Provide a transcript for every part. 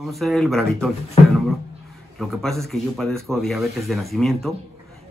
Vamos a hacer el bravitón, se le nombró. Lo que pasa es que yo padezco diabetes de nacimiento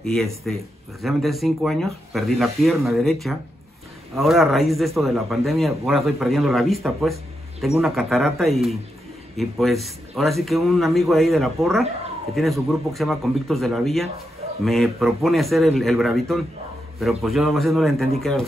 y este, precisamente hace cinco años perdí la pierna derecha. Ahora a raíz de esto de la pandemia, ahora estoy perdiendo la vista, pues tengo una catarata y, y pues ahora sí que un amigo ahí de la porra, que tiene su grupo que se llama Convictos de la Villa, me propone hacer el, el bravitón, pero pues yo a veces no le entendí que era.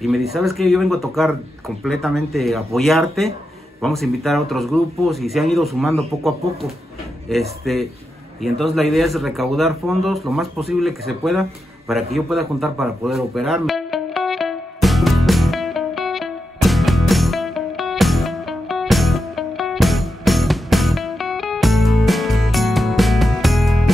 Y me dice, ¿sabes qué? Yo vengo a tocar completamente, apoyarte, vamos a invitar a otros grupos y se han ido sumando poco a poco. Este, y entonces la idea es recaudar fondos lo más posible que se pueda para que yo pueda juntar para poder operarme.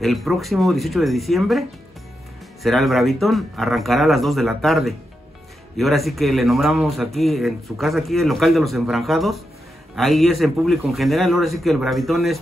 El próximo 18 de diciembre será el Bravitón, arrancará a las 2 de la tarde. Y ahora sí que le nombramos aquí en su casa, aquí el local de los enfranjados. Ahí es en público en general. Ahora sí que el Bravitón es,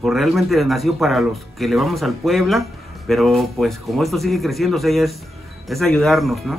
pues realmente nació para los que le vamos al Puebla. Pero pues como esto sigue creciendo, o sea, ya es, es ayudarnos, ¿no?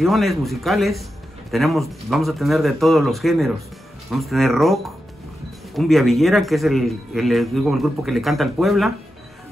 Musicales, tenemos, vamos a tener de todos los géneros. Vamos a tener rock, cumbia villera, que es el, el, el, grupo que le canta al Puebla.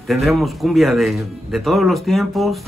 Tendremos cumbia de, de, todos los tiempos.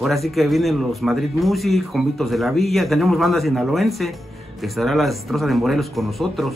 Ahora sí que vienen los Madrid Music, Convitos de la Villa. Tenemos banda sinaloense, que estará la Destroza de Morelos con nosotros.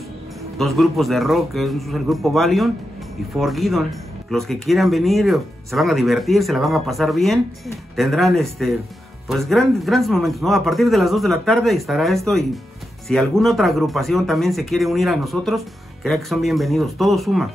Dos grupos de rock, que es el grupo Valion y Forgidon. Los que quieran venir se van a divertir, se la van a pasar bien. Tendrán este pues grandes, grandes momentos, ¿no? A partir de las 2 de la tarde estará esto y si alguna otra agrupación también se quiere unir a nosotros, crea que son bienvenidos, todo suma.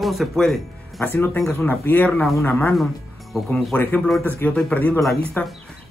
Todo se puede, así no tengas una pierna, una mano, o como por ejemplo ahorita es que yo estoy perdiendo la vista,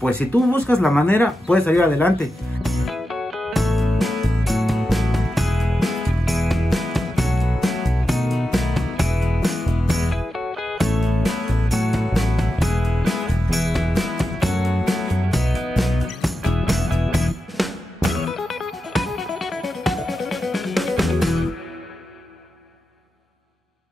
pues si tú buscas la manera, puedes salir adelante.